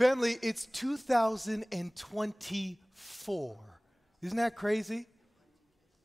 Family, it's 2024. Isn't that crazy?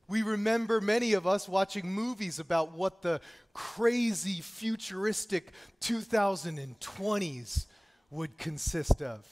We remember many of us watching movies about what the crazy futuristic 2020s would consist of.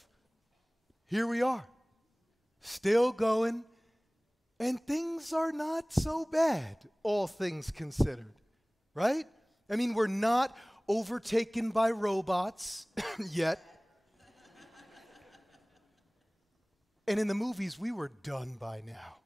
Here we are, still going, and things are not so bad, all things considered, right? I mean, we're not overtaken by robots yet. And in the movies, we were done by now,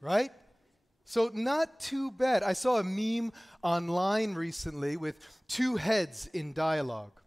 right? So, not too bad. I saw a meme online recently with two heads in dialogue.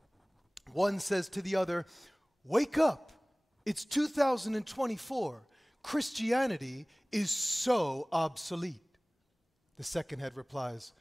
One says to the other, Wake up, it's 2024. Christianity is so obsolete. The second head replies,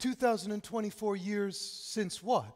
2024 years since what?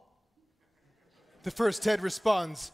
The first head responds,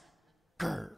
Grr.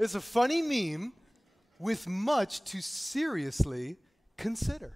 It's a funny meme with much to seriously consider.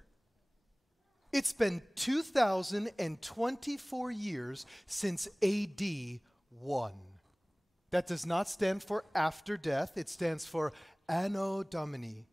It's been 2,024 years since AD 1. That does not stand for after death, it stands for Anno Domini,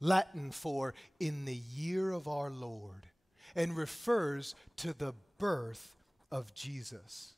Latin for in the year of our Lord, and refers to the birth of Jesus.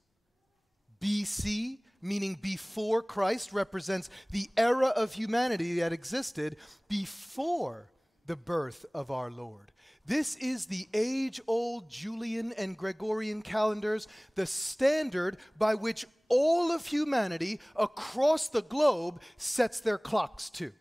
BC, meaning before Christ, represents the era of humanity that existed before the birth of our Lord. This is the age old Julian and Gregorian calendars, the standard by which all of humanity across the globe sets their clocks to.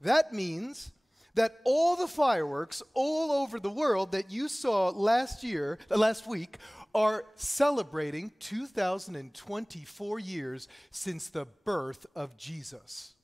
That means that all the fireworks all over the world that you saw last year, last week, are celebrating 2024 years since the birth of Jesus.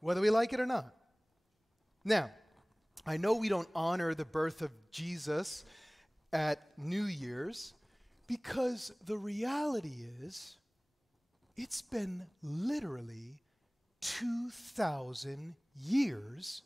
Whether we like it or not. Now, I know we don't honor the birth of Jesus at New Year's because the reality is it's been literally 2,000 years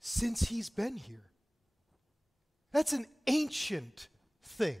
since he's been here. That's an ancient thing.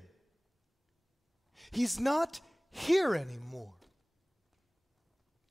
He's not here anymore.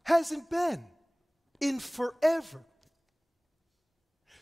Hasn't been in forever.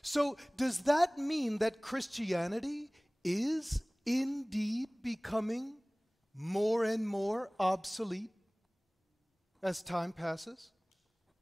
So, does that mean that Christianity is indeed becoming more and more obsolete as time passes?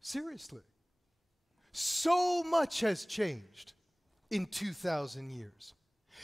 Seriously. So much has changed in 2,000 years.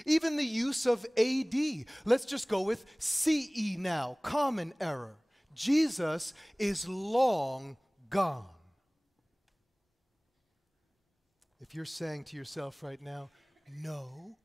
Even the use of AD. Let's just go with CE now, Common Era. Jesus is long gone. If you're saying to yourself right now, no,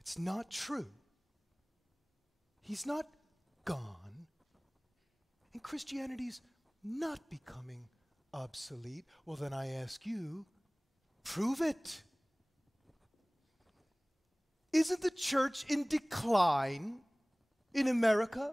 it's not true. He's not gone. And Christianity's not becoming obsolete. Well, then I ask you, prove it. Isn't the church in decline in America?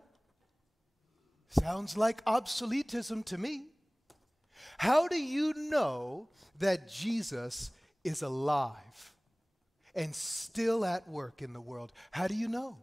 Sounds like obsoletism to me. How do you know that Jesus is alive and still at work in the world? How do you know?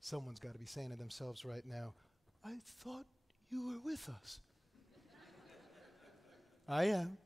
Someone's got to be saying to themselves right now, I thought you were with us. I am.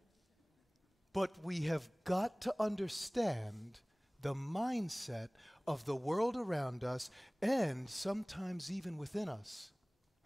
But we have got to understand the mindset of the world around us and sometimes even within us.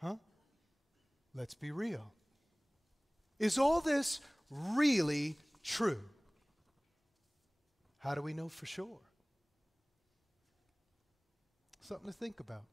Huh? Let's be real. Is all this really true? How do we know for sure? Something to think about.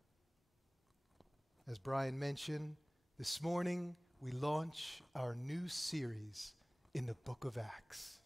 As Brian mentioned, this morning we launch our new series in the book of Acts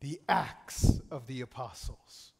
the Acts of the Apostles.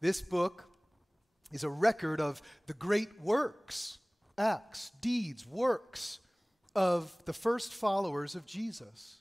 This book is a record of the great works, acts, deeds, works of the first followers of Jesus,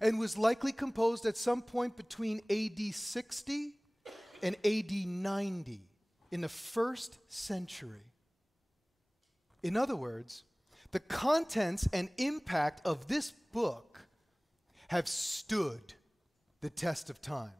and was likely composed at some point between AD 60 and AD 90 in the first century. In other words, the contents and impact of this book have stood the test of time.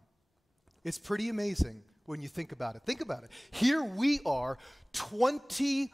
It's pretty amazing when you think about it. Think about it. Here we are, 2,000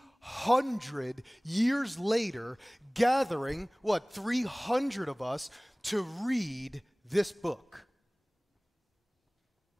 years later, gathering, what, 300 of us to read this book.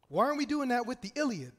Why aren't we doing that with the Iliad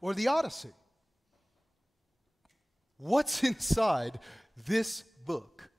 or the Odyssey? What's inside this book?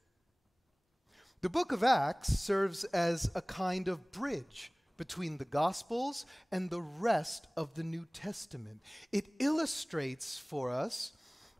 The book of Acts serves as a kind of bridge between the Gospels and the rest of the New Testament. It illustrates for us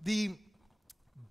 the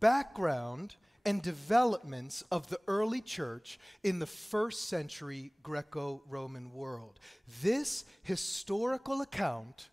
background and developments of the early church in the first century Greco Roman world. This historical account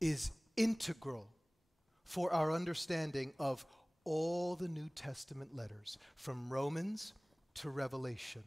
is integral for our understanding of all the New Testament letters, from Romans to Revelation.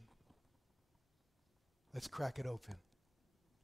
Let's crack it open.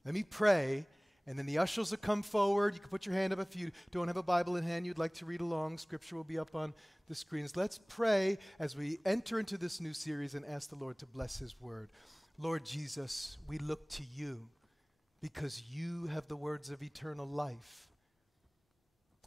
Let me pray, and then the ushers will come forward. You can put your hand up if you don't have a Bible in hand, you'd like to read along. Scripture will be up on the screens. Let's pray as we enter into this new series and ask the Lord to bless His word. Lord Jesus, we look to you because you have the words of eternal life.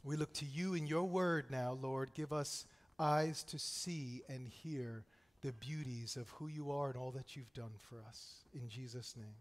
We look to you in your word now, Lord. Give us eyes to see and hear the beauties of who you are and all that you've done for us. In Jesus' name,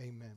amen.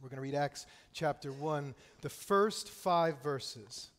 We're going to read Acts chapter 1, the first five verses.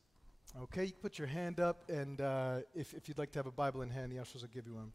Okay, you can put your hand up, and uh, if, if you'd like to have a Bible in hand, the ushers will give you one.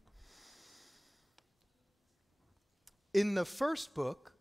In the first book,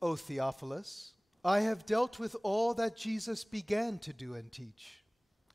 O Theophilus, I have dealt with all that Jesus began to do and teach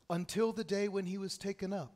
until the day when he was taken up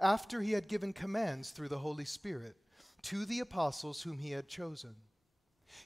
after he had given commands through the Holy Spirit to the apostles whom he had chosen.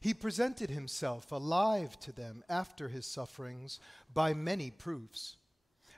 He presented himself alive to them after his sufferings by many proofs,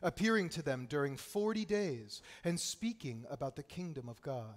appearing to them during forty days and speaking about the kingdom of God.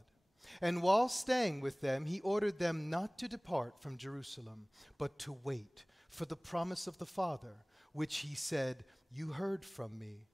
And while staying with them, he ordered them not to depart from Jerusalem, but to wait for the promise of the Father, which he said, You heard from me.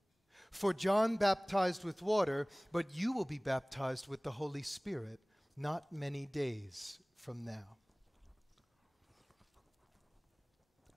For John baptized with water, but you will be baptized with the Holy Spirit not many days from now.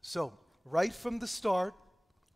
So, right from the start,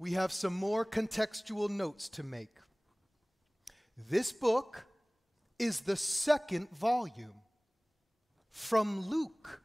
we have some more contextual notes to make. This book is the second volume from Luke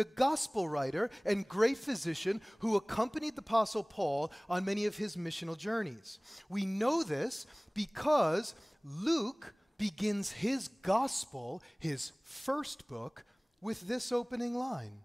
the gospel writer and great physician who accompanied the Apostle Paul on many of his missional journeys. We know this because Luke begins his gospel, his first book, with this opening line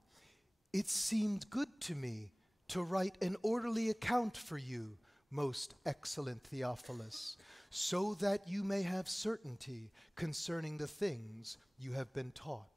It seemed good to me to write an orderly account for you, most excellent Theophilus, so that you may have certainty concerning the things you have been taught.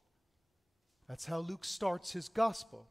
That's how Luke starts his gospel.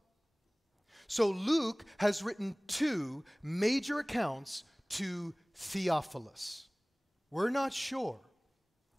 So Luke has written two major accounts to Theophilus. We're not sure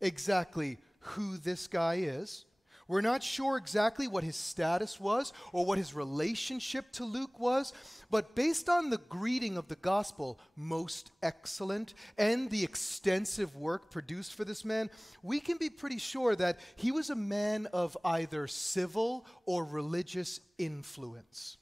exactly who this guy is. We're not sure exactly what his status was or what his relationship to Luke was, but based on the greeting of the gospel, most excellent, and the extensive work produced for this man, we can be pretty sure that he was a man of either civil or religious influence,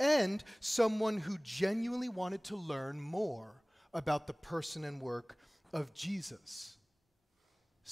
and someone who genuinely wanted to learn more about the person and work of Jesus.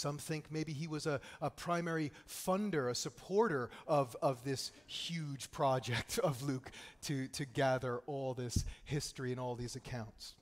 Some think maybe he was a, a primary funder, a supporter of, of this huge project of Luke to, to gather all this history and all these accounts.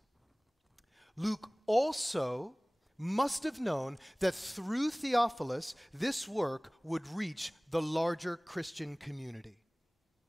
Luke also must have known that through Theophilus, this work would reach the larger Christian community.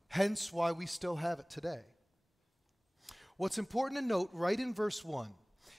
Hence why we still have it today. What's important to note right in verse 1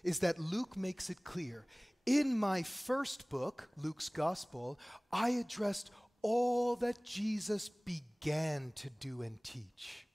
is that Luke makes it clear in my first book, Luke's Gospel, I addressed all that Jesus began to do and teach.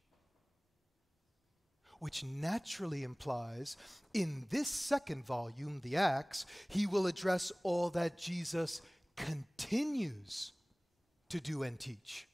Which naturally implies in this second volume, the Acts, he will address all that Jesus continues to do and teach,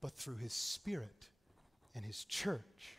but through his Spirit and his church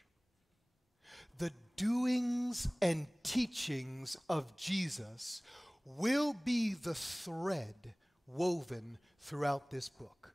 the doings and teachings of Jesus will be the thread woven throughout this book.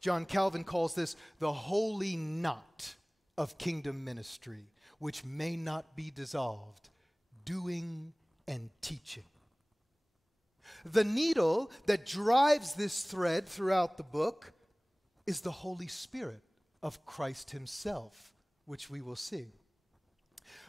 John Calvin calls this the holy knot of kingdom ministry, which may not be dissolved, doing and teaching. The needle that drives this thread throughout the book is the Holy Spirit of Christ Himself, which we will see.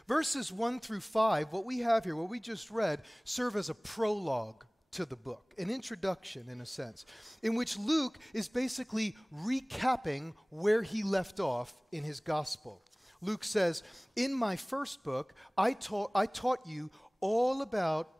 Verses 1 through 5, what we have here, what we just read, serve as a prologue to the book, an introduction in a sense, in which Luke is basically recapping where he left off in his gospel. Luke says, In my first book, I taught, I taught you all about,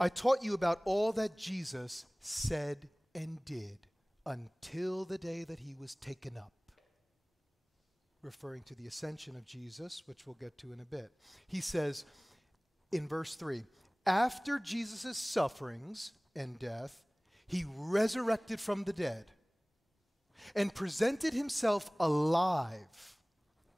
I taught you about all that Jesus said and did until the day that he was taken up. Referring to the ascension of Jesus, which we'll get to in a bit. He says in verse 3 After Jesus' sufferings and death, he resurrected from the dead and presented himself alive,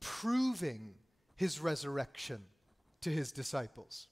proving his resurrection to his disciples.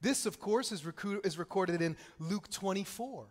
This, of course, is, rec- is recorded in Luke 24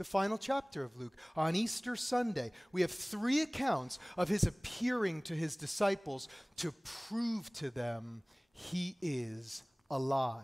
the final chapter of Luke. On Easter Sunday, we have three accounts of his appearing to his disciples to prove to them he is alive.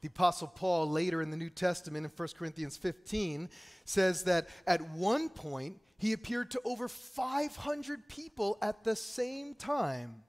The Apostle Paul, later in the New Testament in 1 Corinthians 15, says that at one point he appeared to over 500 people at the same time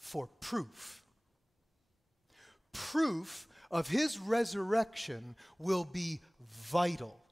for proof. Proof of his resurrection will be vital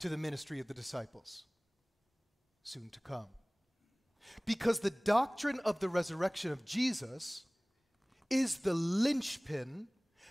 to the ministry of the disciples, soon to come. Because the doctrine of the resurrection of Jesus is the linchpin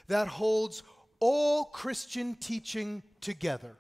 that holds all Christian teaching together.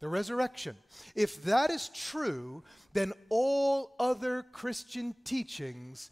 The resurrection. If that is true, then all other Christian teachings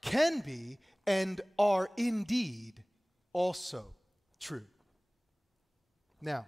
can be and are indeed also true. Now,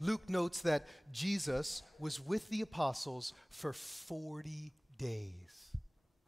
Luke notes that Jesus was with the apostles for 40 days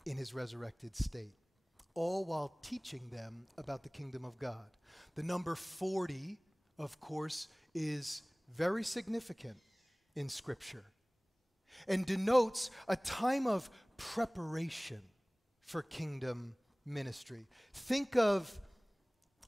in his resurrected state, all while teaching them about the kingdom of God. The number 40, of course, is very significant in Scripture and denotes a time of preparation for kingdom ministry. Think of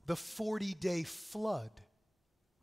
the 40 day flood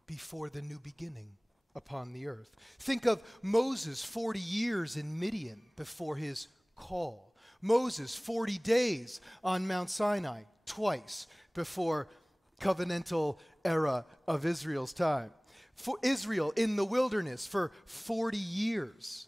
before the new beginning upon the earth. Think of Moses 40 years in Midian before his call. Moses 40 days on Mount Sinai, twice before covenantal era of Israel's time. For Israel in the wilderness for 40 years.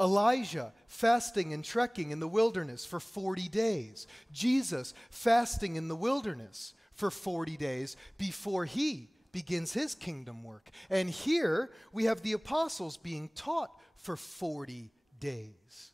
Elijah fasting and trekking in the wilderness for 40 days. Jesus fasting in the wilderness for 40 days before he begins his kingdom work. And here we have the apostles being taught for 40 days.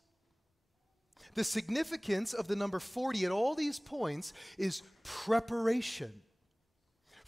The significance of the number 40 at all these points is preparation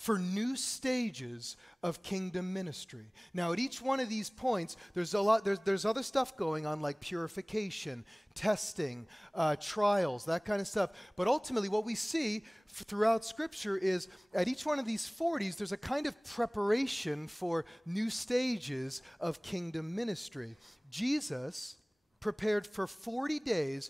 for new stages of kingdom ministry. Now, at each one of these points, there's a lot, there's, there's other stuff going on like purification, testing, uh, trials, that kind of stuff. But ultimately, what we see f- throughout Scripture is at each one of these 40s, there's a kind of preparation for new stages of kingdom ministry. Jesus prepared for 40 days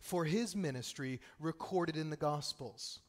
for his ministry recorded in the Gospels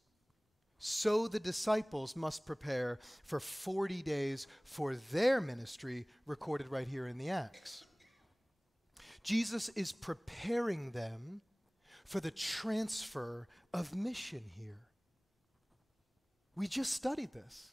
so the disciples must prepare for 40 days for their ministry, recorded right here in the Acts. Jesus is preparing them for the transfer of mission here. We just studied this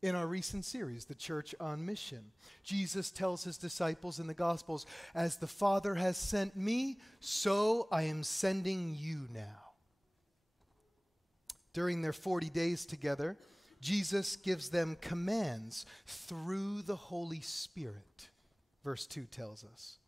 in our recent series, The Church on Mission. Jesus tells his disciples in the Gospels, As the Father has sent me, so I am sending you now during their 40 days together, Jesus gives them commands through the Holy Spirit. Verse 2 tells us.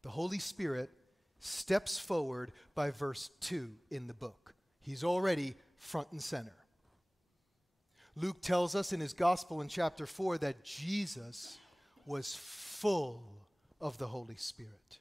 The Holy Spirit steps forward by verse 2 in the book. He's already front and center. Luke tells us in his gospel in chapter 4 that Jesus was full of the Holy Spirit.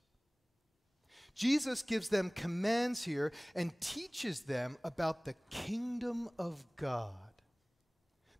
Jesus gives them commands here and teaches them about the kingdom of God.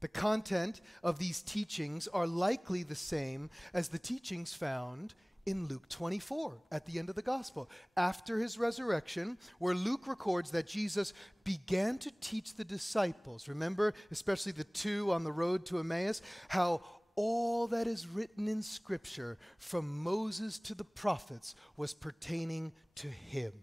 The content of these teachings are likely the same as the teachings found in Luke 24 at the end of the gospel, after his resurrection, where Luke records that Jesus began to teach the disciples. Remember, especially the two on the road to Emmaus, how all that is written in Scripture, from Moses to the prophets, was pertaining to him.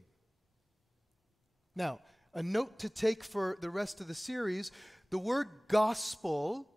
Now, a note to take for the rest of the series the word gospel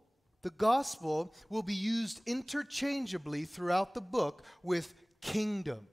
the gospel will be used interchangeably throughout the book with kingdom.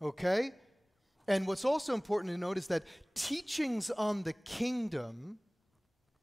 Okay? And what's also important to note is that teachings on the kingdom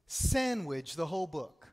sandwich the whole book.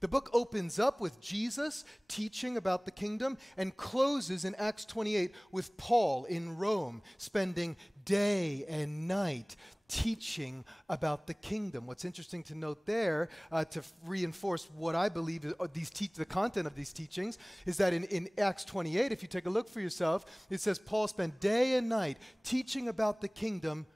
The book opens up with Jesus teaching about the kingdom and closes in Acts 28 with Paul in Rome spending day and night teaching about the kingdom. What's interesting to note there, uh, to reinforce what I believe uh, these te- the content of these teachings, is that in, in Acts 28, if you take a look for yourself, it says Paul spent day and night teaching about the kingdom,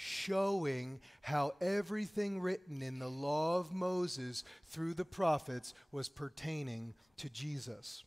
showing how everything written in the law of Moses through the prophets was pertaining to Jesus.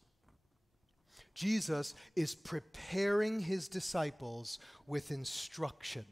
Jesus is preparing his disciples with instruction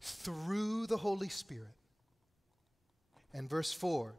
through the Holy Spirit. And verse 4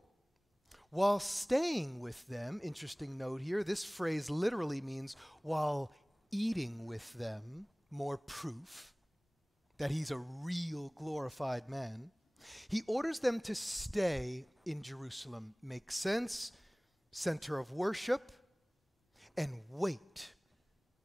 while staying with them, interesting note here, this phrase literally means while eating with them, more proof that he's a real glorified man. He orders them to stay in Jerusalem. Makes sense, center of worship, and wait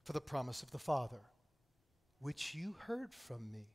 for the promise of the Father, which you heard from me.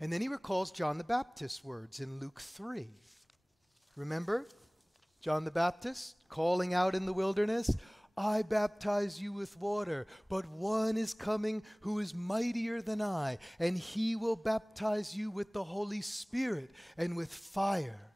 And then he recalls John the Baptist's words in Luke 3. Remember? John the Baptist calling out in the wilderness, I baptize you with water, but one is coming who is mightier than I, and he will baptize you with the Holy Spirit and with fire.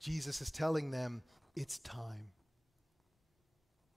Jesus is telling them, it's time.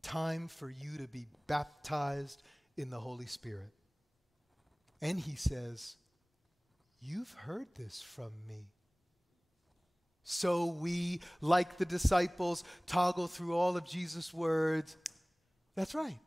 Time for you to be baptized in the Holy Spirit. And he says, You've heard this from me. So we, like the disciples, toggle through all of Jesus' words. That's right,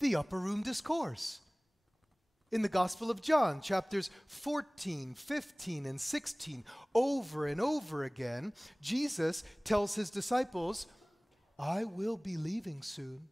the upper room discourse. In the Gospel of John, chapters 14, 15, and 16, over and over again, Jesus tells his disciples, I will be leaving soon,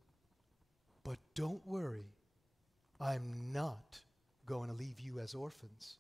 but don't worry, I'm not going to leave you as orphans.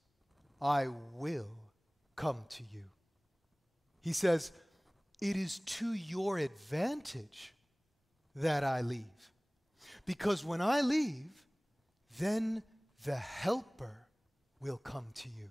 I will come to you. He says, It is to your advantage that I leave. Because when I leave, then the Helper will come to you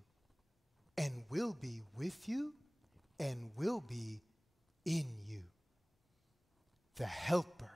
and will be with you and will be in you. The Helper.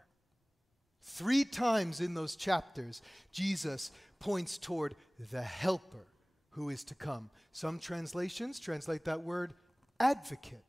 Three times in those chapters, Jesus points toward the Helper who is to come. Some translations translate that word advocate,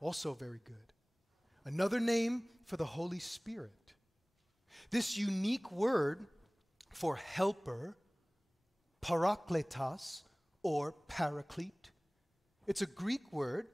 also very good. Another name for the Holy Spirit. This unique word for helper, parakletos, or paraclete, it's a Greek word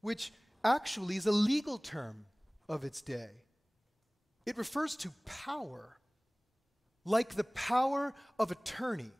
which actually is a legal term of its day. It refers to power, like the power of attorney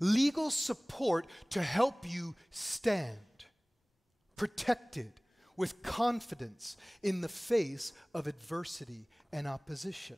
legal support to help you stand protected with confidence in the face of adversity and opposition.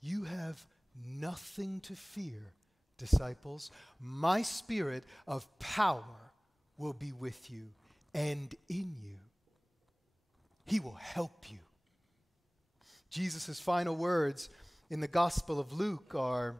You have nothing to fear, disciples. My spirit of power will be with you and in you. He will help you. Jesus' final words in the Gospel of Luke are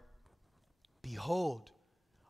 Behold,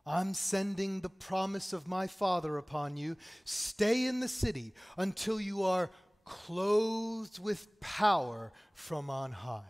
I'm sending the promise of my Father upon you. Stay in the city until you are clothed with power from on high.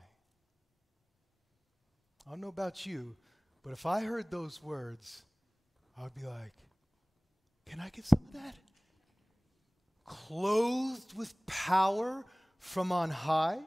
I don't know about you, but if I heard those words, I'd be like, can I get some of that? Clothed with power from on high?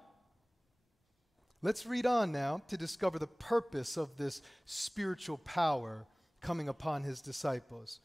Let's read on now to discover the purpose of this spiritual power coming upon his disciples.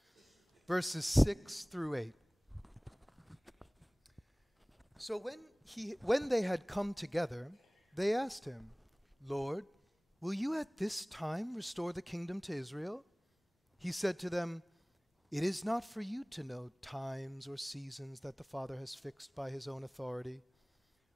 Verses 6 through 8. So when, he, when they had come together, they asked him, Lord, will you at this time restore the kingdom to Israel? He said to them, It is not for you to know times or seasons that the Father has fixed by his own authority,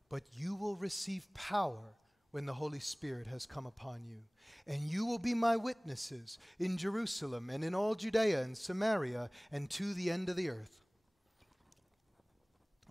but you will receive power when the Holy Spirit has come upon you. And you will be my witnesses in Jerusalem and in all Judea and Samaria and to the end of the earth.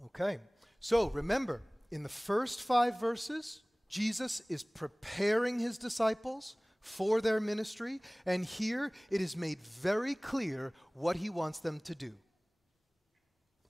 Okay, so remember, in the first five verses, Jesus is preparing his disciples for their ministry, and here it is made very clear what he wants them to do.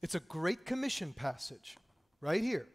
It's a great commission passage right here.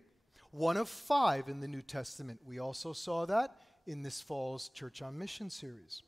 One of five in the New Testament. We also saw that in this fall's Church on Mission series.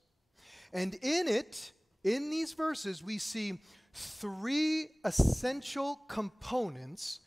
And in it, in these verses, we see three essential components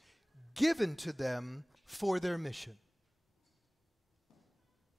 given to them for their mission.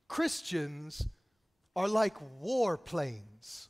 Christians are like warplanes,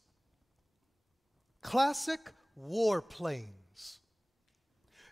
classic warplanes.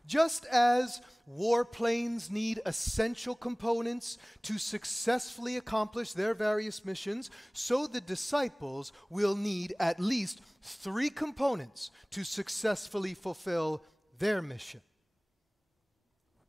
Just as warplanes need essential components to successfully accomplish their various missions, so the disciples will need at least three components to successfully fulfill their mission.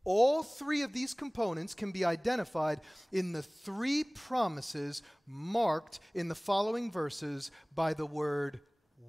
All three of these components can be identified in the three promises marked in the following verses by the word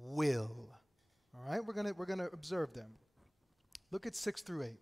will. All right, we're going we're going to observe them. Look at 6 through 8.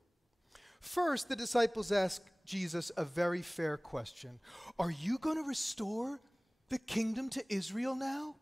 First, the disciples ask Jesus a very fair question Are you going to restore the kingdom to Israel now?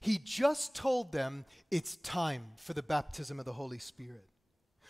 He just told them it's time for the baptism of the Holy Spirit.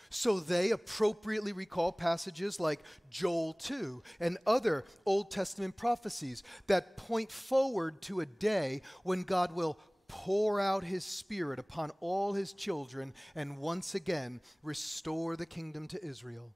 So they appropriately recall passages like Joel 2 and other Old Testament prophecies that point forward to a day when God will pour out his spirit upon all his children and once again restore the kingdom to Israel.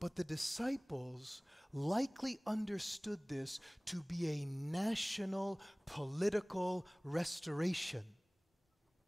But the disciples likely understood this to be a national political restoration.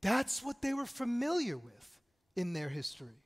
That's what they were familiar with in their history.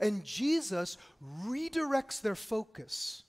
And Jesus redirects their focus.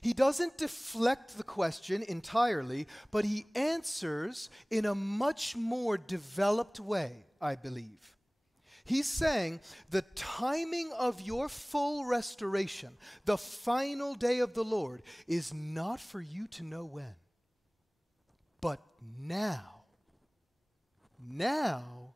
He doesn't deflect the question entirely, but he answers in a much more developed way, I believe. He's saying the timing of your full restoration, the final day of the Lord, is not for you to know when, but now. Now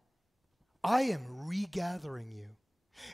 I am regathering you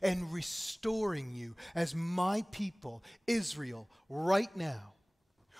and restoring you as my people, Israel, right now,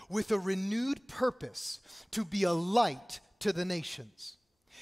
with a renewed purpose to be a light to the nations.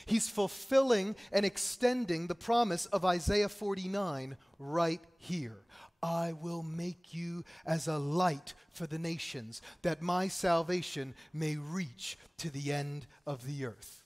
He's fulfilling and extending the promise of Isaiah 49 right here. I will make you as a light for the nations, that my salvation may reach to the end of the earth.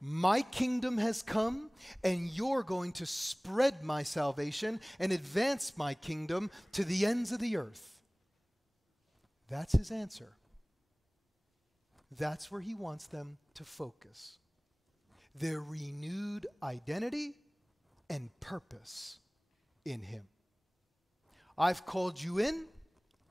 My kingdom has come, and you're going to spread my salvation and advance my kingdom to the ends of the earth. That's his answer. That's where he wants them to focus their renewed identity and purpose in him. I've called you in,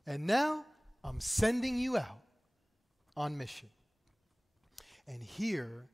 and now I'm sending you out on mission. And here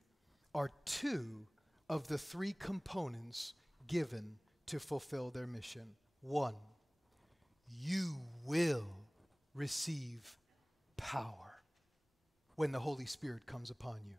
are two of the three components given to fulfill their mission. One, you will receive power when the Holy Spirit comes upon you.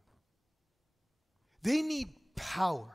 They need power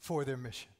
for their mission.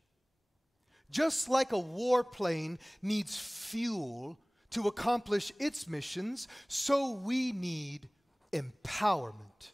Just like a warplane needs fuel to accomplish its missions, so we need empowerment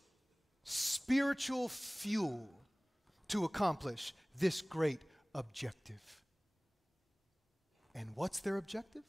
spiritual fuel to accomplish this great objective. And what's their objective?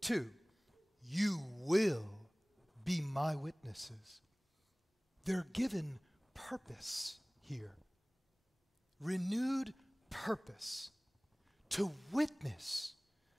Two, you will be my witnesses. They're given purpose here, renewed purpose to witness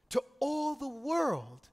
to all the world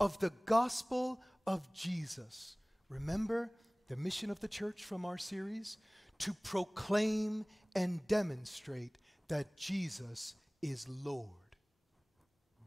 of the gospel of Jesus. Remember, the mission of the church from our series to proclaim and demonstrate that Jesus is Lord,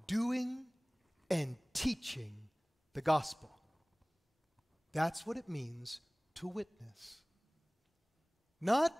doing and teaching the gospel. That's what it means to witness. Not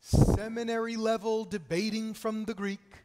seminary level debating from the Greek,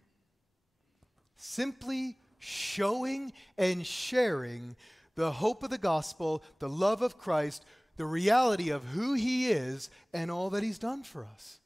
simply showing and sharing the hope of the gospel, the love of Christ, the reality of who he is, and all that he's done for us.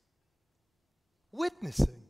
Witnessing.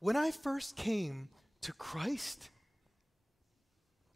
When I first came to Christ,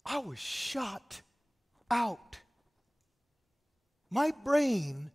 I was shot out. My brain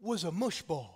was a mushball,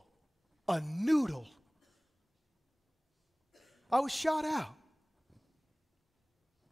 a noodle. I was shot out.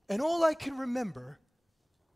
And all I can remember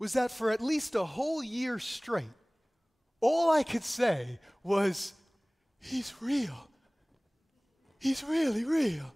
was that for at least a whole year straight, all I could say was, He's real. He's really real.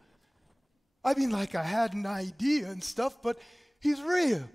I mean, like I had an idea and stuff, but He's real.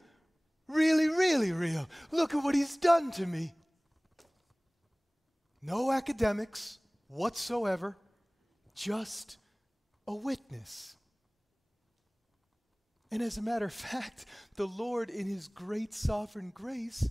Really, really real. Look at what He's done to me. No academics whatsoever, just a witness. And as a matter of fact, the Lord, in His great sovereign grace,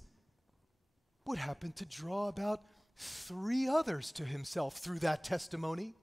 would happen to draw about three others to Himself through that testimony,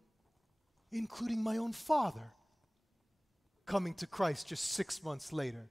including my own father, coming to Christ just six months later,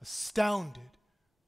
astounded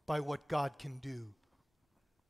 by what God can do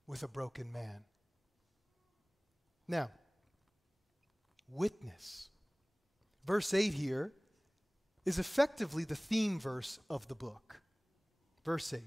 with a broken man. Now, witness. Verse 8 here is effectively the theme verse of the book. Verse 8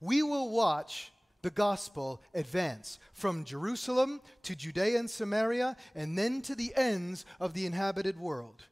We will watch the gospel advance from Jerusalem to Judea and Samaria and then to the ends of the inhabited world.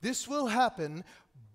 This will happen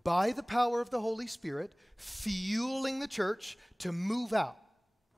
by the power of the Holy Spirit, fueling the church to move out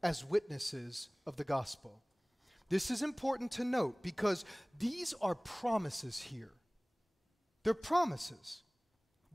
as witnesses of the gospel. This is important to note because these are promises here. They're promises.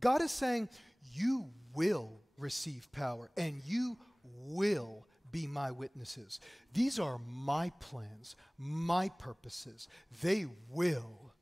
God is saying, You will receive power and you will be my witnesses. These are my plans, my purposes. They will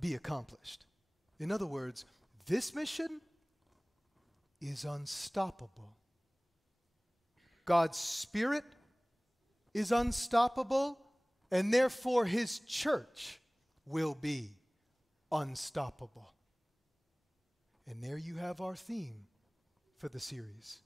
be accomplished. In other words, this mission is unstoppable. God's Spirit is unstoppable, and therefore his church will be unstoppable. And there you have our theme for the series.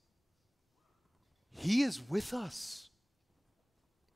He is with us.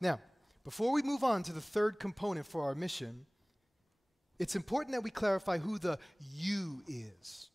Now, before we move on to the third component for our mission, it's important that we clarify who the you is,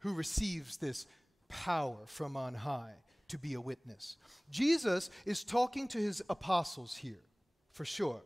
who receives this power from on high to be a witness. Jesus is talking to his apostles here, for sure.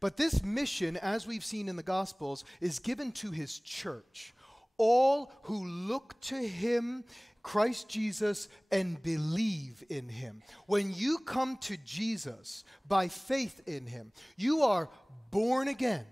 But this mission, as we've seen in the Gospels, is given to his church all who look to him, Christ Jesus, and believe in him. When you come to Jesus by faith in him, you are born again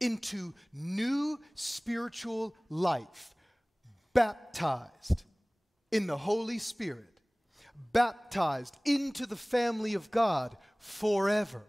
into new spiritual life, baptized in the Holy Spirit, baptized into the family of God forever.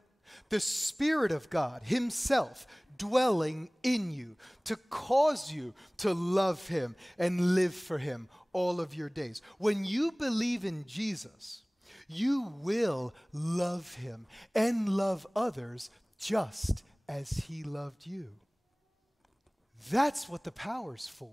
The Spirit of God Himself dwelling in you to cause you to love Him and live for Him all of your days. When you believe in Jesus, you will love Him and love others just as He loved you. That's what the power's for.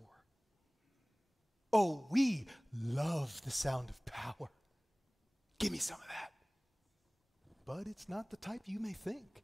Oh, we love the sound of power. Give me some of that. But it's not the type you may think.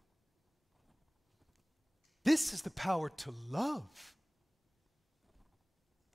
This is the power to love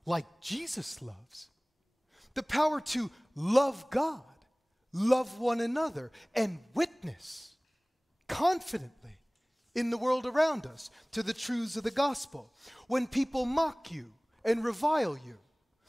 like Jesus loves. The power to love God, love one another, and witness confidently in the world around us to the truths of the gospel. When people mock you and revile you,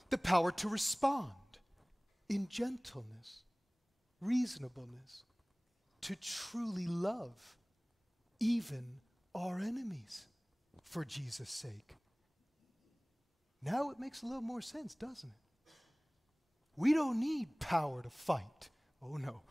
the power to respond in gentleness, reasonableness, to truly love even our enemies for Jesus' sake. Now it makes a little more sense, doesn't it? We don't need power to fight. Oh no,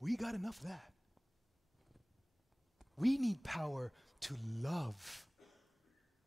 we got enough of that. We need power to love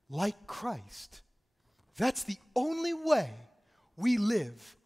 like Christ. That's the only way we live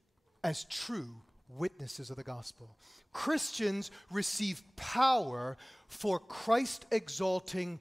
as true witnesses of the gospel. Christians receive power for Christ exalting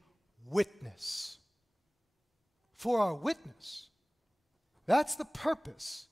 witness. For our witness. That's the purpose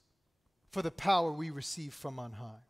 for the power we receive from on high.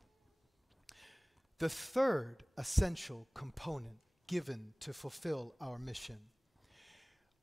The third essential component given to fulfill our mission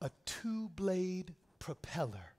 a two blade propeller.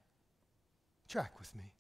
Track with me.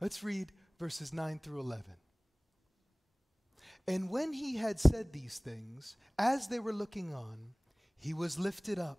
Let's read verses 9 through 11. And when he had said these things, as they were looking on, he was lifted up,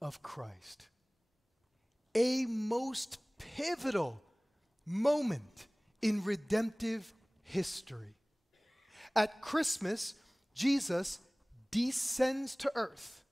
of Christ. A most pivotal moment in redemptive history. At Christmas, Jesus descends to earth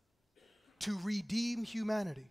to redeem humanity.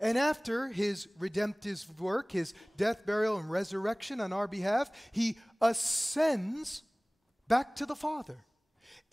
And after his redemptive work, his death, burial, and resurrection on our behalf, he ascends back to the Father,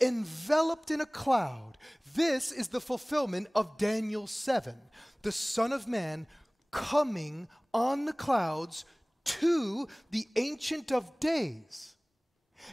enveloped in a cloud. This is the fulfillment of Daniel 7, the Son of Man coming on the clouds to the Ancient of Days.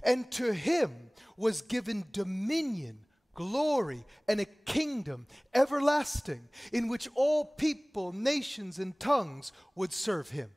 And to him was given dominion, glory, and a kingdom everlasting in which all people, nations, and tongues would serve him.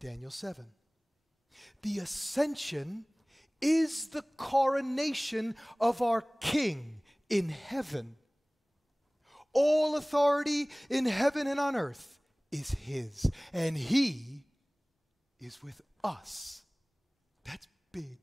Daniel 7. The ascension is the coronation of our King in heaven. All authority in heaven and on earth is His, and He is with us. That's big.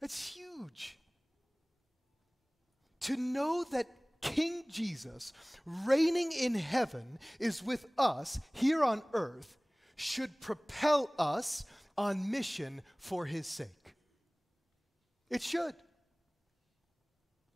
That's huge. To know that King Jesus, reigning in heaven, is with us here on earth should propel us on mission for his sake. It should.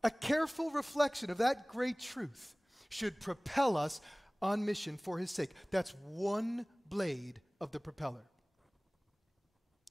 A careful reflection of that great truth should propel us on mission for his sake. That's one blade of the propeller.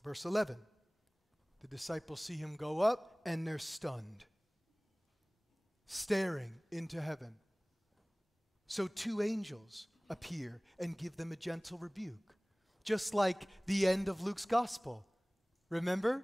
Verse 11 the disciples see him go up and they're stunned, staring into heaven. So two angels appear and give them a gentle rebuke, just like the end of Luke's gospel. Remember?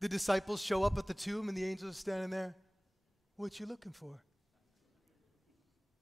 The disciples show up at the tomb and the angels are standing there. What you looking for?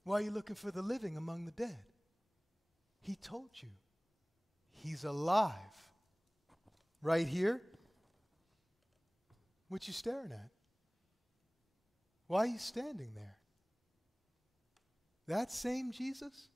Why are you looking for the living among the dead? He told you. He's alive. Right here. What you staring at? Why are you standing there? That same Jesus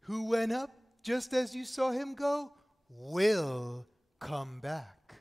who went up just as you saw him go will come back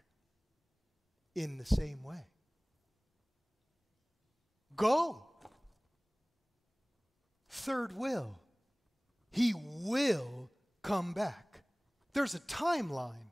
in the same way. Go third will. He will come back. There's a timeline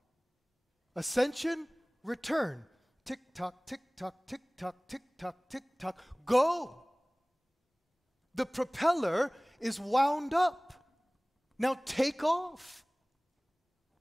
ascension, return. Tick tock, tick tock, tick tock, tick tock, tick tock. Go. The propeller is wound up. Now take off.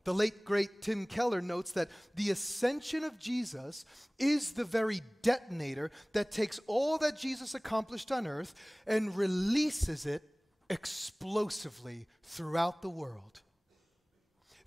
The late great Tim Keller notes that the ascension of Jesus is the very detonator that takes all that Jesus accomplished on earth and releases it explosively throughout the world.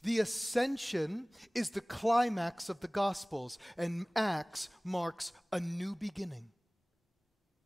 The ascension is the climax of the Gospels, and Acts marks a new beginning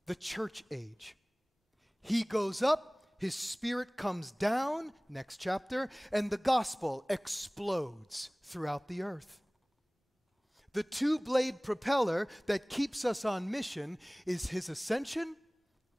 the church age. He goes up his spirit comes down, next chapter, and the gospel explodes throughout the earth. The two blade propeller that keeps us on mission is his ascension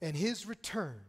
and his return.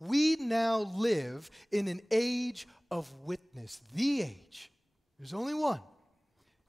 We now live in an age of witness, the age. There's only one.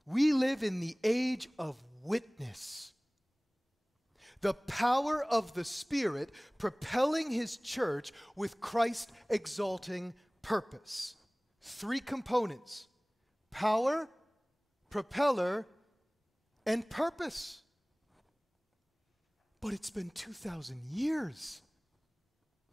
We live in the age of witness the power of the Spirit propelling his church with Christ exalting purpose. Three components power, propeller, and purpose. But it's been 2,000 years.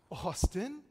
Austin,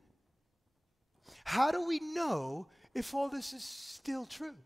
how do we know if all this is still true?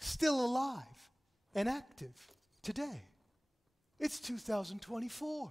Still alive and active today? It's 2024.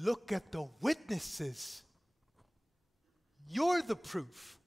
Look at the witnesses. You're the proof.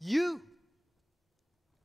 You,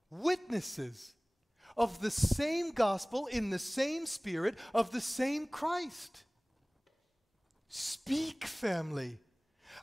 witnesses of the same gospel in the same spirit of the same Christ. Speak, family.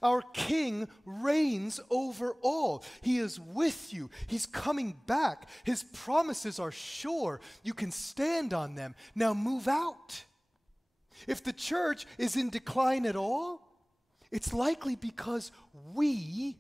Our King reigns over all. He is with you. He's coming back. His promises are sure. You can stand on them. Now move out. If the church is in decline at all, it's likely because we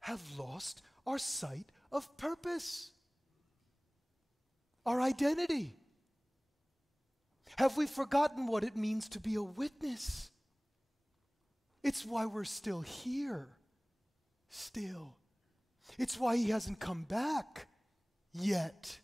have lost our sight of purpose, our identity. Have we forgotten what it means to be a witness? It's why we're still here. Still. It's why he hasn't come back yet.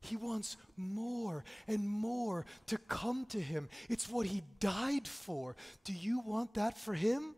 He wants more and more to come to him. It's what he died for. Do you want that for him?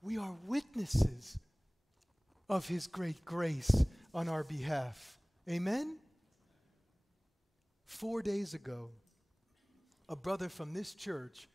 We are witnesses of his great grace on our behalf. Amen? Four days ago, a brother from this church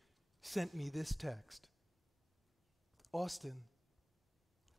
sent me this text Austin,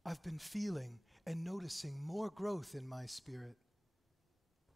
I've been feeling and noticing more growth in my spirit.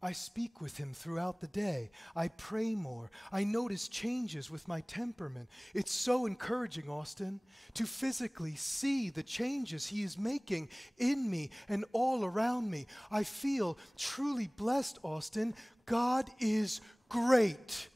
I speak with him throughout the day. I pray more. I notice changes with my temperament. It's so encouraging, Austin, to physically see the changes he is making in me and all around me. I feel truly blessed, Austin. God is great.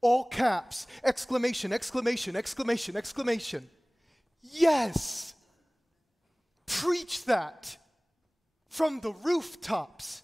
All caps, exclamation, exclamation, exclamation, exclamation. Yes. Preach that from the rooftops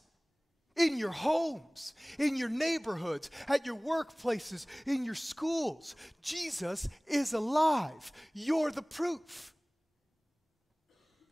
in your homes, in your neighborhoods, at your workplaces, in your schools. Jesus is alive. You're the proof.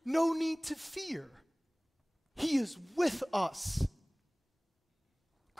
No need to fear. He is with us.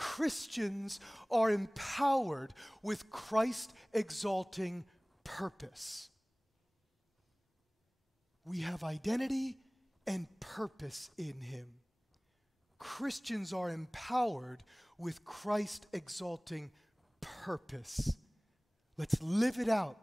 Christians are empowered with Christ exalting purpose. We have identity and purpose in Him. Christians are empowered with Christ exalting purpose. Let's live it out,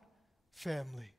family.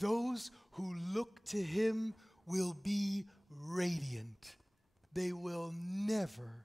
Those who look to Him will be radiant, they will never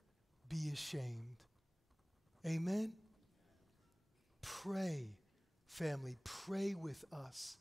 be ashamed. Amen? Pray, family, pray with us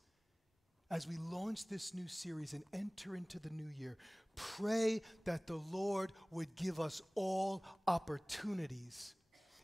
as we launch this new series and enter into the new year. Pray that the Lord would give us all opportunities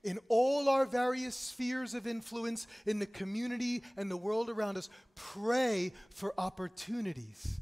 in all our various spheres of influence in the community and the world around us. Pray for opportunities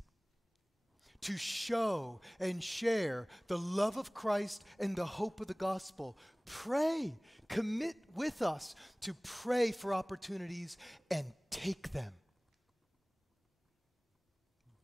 to show and share the love of Christ and the hope of the gospel. Pray, commit with us to pray for opportunities and take them.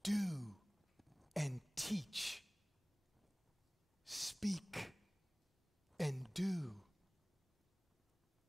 Do and teach. Speak and do.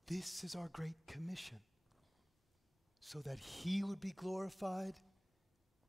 This is our great commission so that He would be glorified.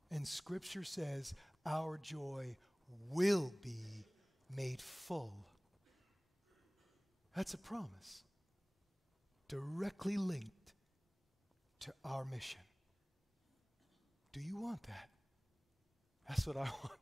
And Scripture says, our joy will be made full. That's a promise directly linked to our mission. Do you want that? That's what I want.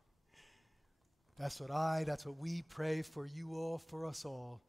That's what I, that's what we pray for you all, for us all.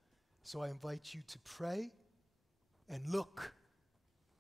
So I invite you to pray and look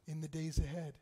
in the days ahead.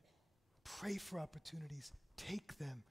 Pray for opportunities, take them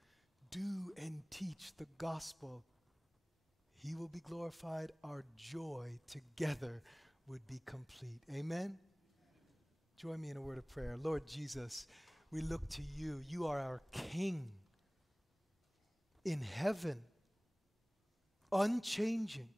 do and teach the gospel, he will be glorified. Our joy together would be complete. Amen? Join me in a word of prayer. Lord Jesus, we look to you. You are our King in heaven, unchanging.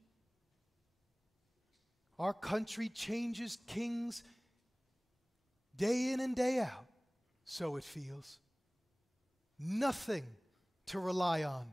Our country changes kings day in and day out, so it feels. Nothing to rely on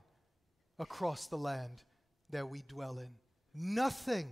across the land that we dwell in, nothing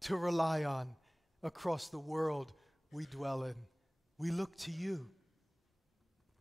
to rely on across the world we dwell in. We look to you,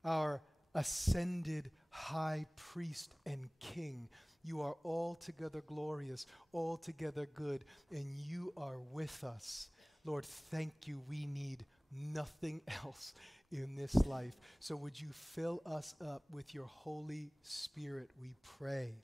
our ascended high priest and king. You are altogether glorious, altogether good, and you are with us. Lord, thank you. We need nothing else in this life. So would you fill us up with your Holy Spirit, we pray.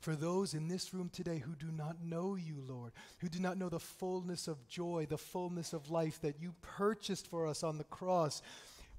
For those in this room today who do not know you, Lord, who do not know the fullness of joy, the fullness of life that you purchased for us on the cross,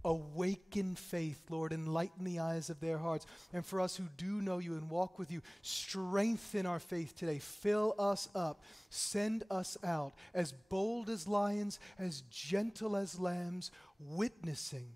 awaken faith, Lord, enlighten the eyes of their hearts. And for us who do know you and walk with you, strengthen our faith today. Fill us up. Send us out as bold as lions, as gentle as lambs, witnessing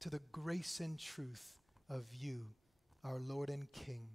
to the grace and truth of you, our Lord and King.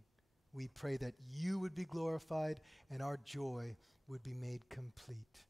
We pray that you would be glorified and our joy would be made complete.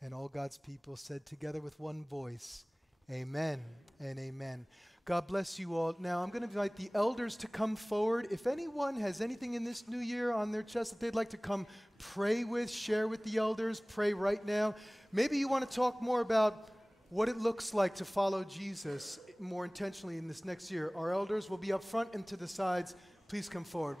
And all God's people said together with one voice, Amen and amen. God bless you all. Now, I'm going to invite the elders to come forward. If anyone has anything in this new year on their chest that they'd like to come pray with, share with the elders, pray right now. Maybe you want to talk more about what it looks like to follow Jesus more intentionally in this next year. Our elders will be up front and to the sides. Please come forward.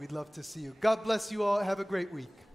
We'd love to see you. God bless you all. Have a great week.